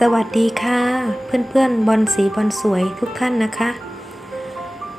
สวัสดีค่ะ เพื่อนๆบอลสีบอลสวยทุกท่านนะคะ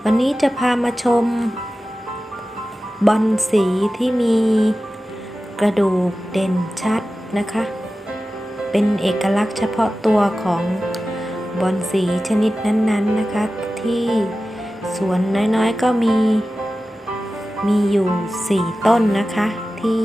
วันนี้จะพามาชม บอลสีที่มีกระดูกเด่นชัดนะคะ เป็นเอกลักษณ์เฉพาะตัวของบอลสีชนิดนั้นๆนะคะ ที่สวนน้อยๆก็มี มีอยู่ 4 ต้นนะคะ ที่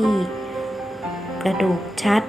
กระดูกชัด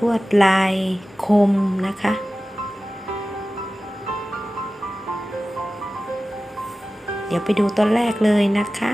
ลวดลายคมนะคะ เดี๋ยวไปดูต้นแรกเลยนะคะ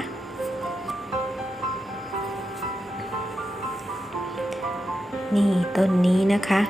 นี่ต้นนี้นะคะ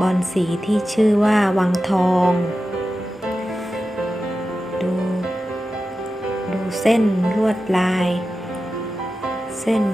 บอลสีที่ชื่อว่าวังทอง ดู ดูเส้นลวดลาย เส้น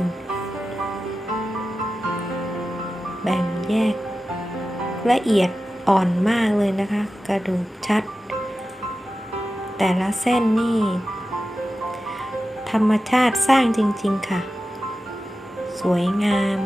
แบ่งแยก ละเอียดอ่อนมากเลยนะคะ กระดูกชัด แต่ละเส้นนี่ ธรรมชาติสร้างจริง ๆ ค่ะ สวยงาม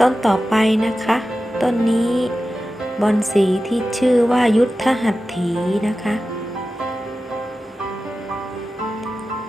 ต้นต่อไปนะคะ ต้นนี้บอลสีที่ชื่อว่ายุทธหัตถีนะคะ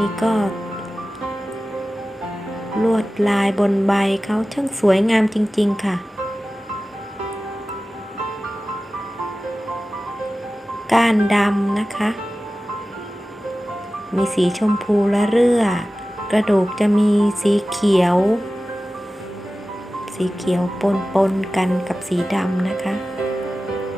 นี่ก็ ลวดลายบนใบเขาช่างสวยงามจริง ๆ ค่ะ ก้านดำนะคะ มีสีชมพูและเรื่อ กระดูกจะมีสีเขียว สีเขียวปนปนกันกับสีดำนะคะ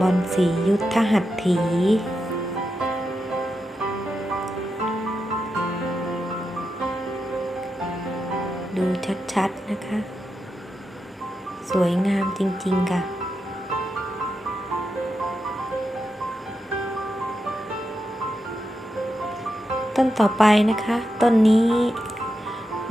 บอลสียุทธหัตถี ชัดๆนะคะ สวยงามจริง ๆ ค่ะ ต้นต่อไปนะคะ ต้นนี้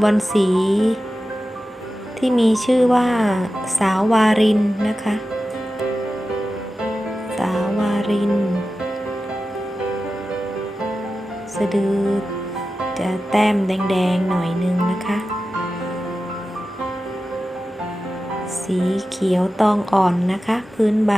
บอลสี ที่มีชื่อว่าสาววารินนะคะ สาววาริน สะดือจะแต้มแดง ๆ หน่อยนึงนะคะ สีเขียวตองอ่อนนะคะ พื้นใบ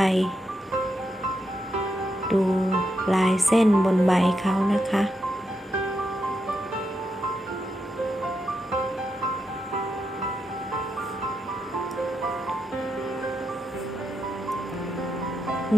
ดูลายเส้นบนใบเขานะคะ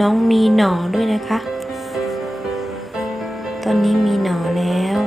น้องมีหน่อด้วยนะคะต้นนี้มีหน่อแล้ว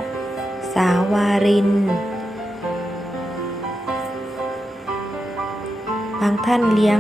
สาววาริน บางท่านเลี้ยง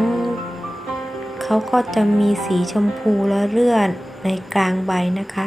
เขาก็จะมีสีชมพูและเลื่อนในกลางใบนะคะ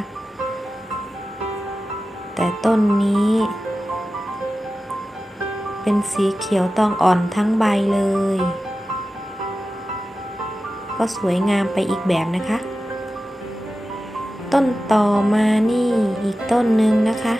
แต่ต้นนี้ เป็นสีเขียวตองอ่อนทั้งใบเลย ก็สวยงามไปอีกแบบนะคะ ต้นต่อมานี่อีกต้นหนึ่งนะคะ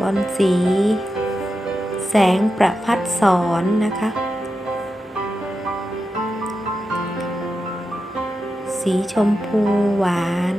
บอลสี แสงประพัดสอนนะคะ สีชมพูหวาน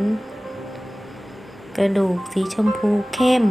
กระดูกสีชมพูเข้ม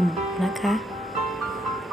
นะคะ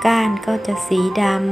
ก้านก็จะสีดำ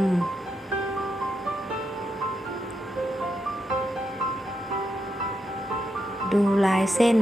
ดูลายเส้น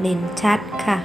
เด่นชัดค่ะ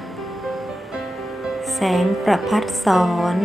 แสงประพัดสอน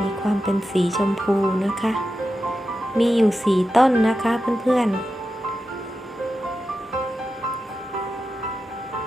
มีความเป็นสีชมพูนะคะ มีอยู่สีต้นนะคะเพื่อนๆ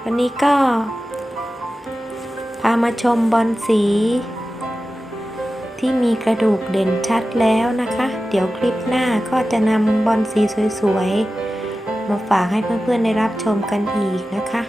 วันนี้ก็ามาชมบอลสี ที่มีกระดูกเด่นชัดแล้วนะคะ เดี๋ยวคลิปหน้าก็จะนำบอลสีสวยๆ มาฝากให้เพื่อนๆได้รับชมกันอีกนะคะ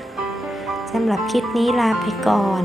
สำหรับคลิปนี้ลาไปก่อน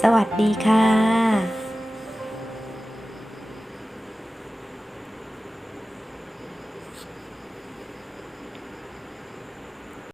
สวัสดีค่ะ